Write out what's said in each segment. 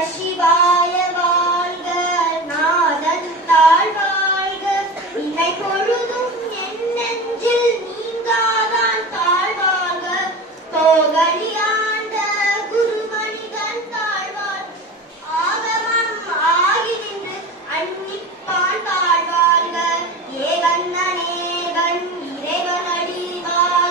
Shivaya.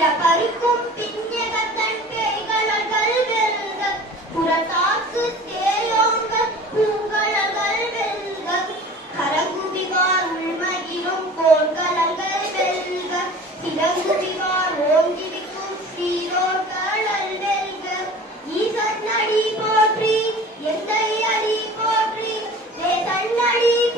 la pared completa.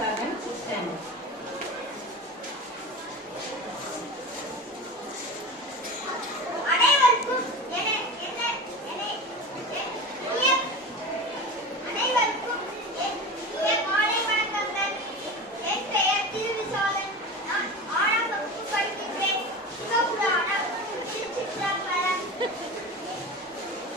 Seven to ten.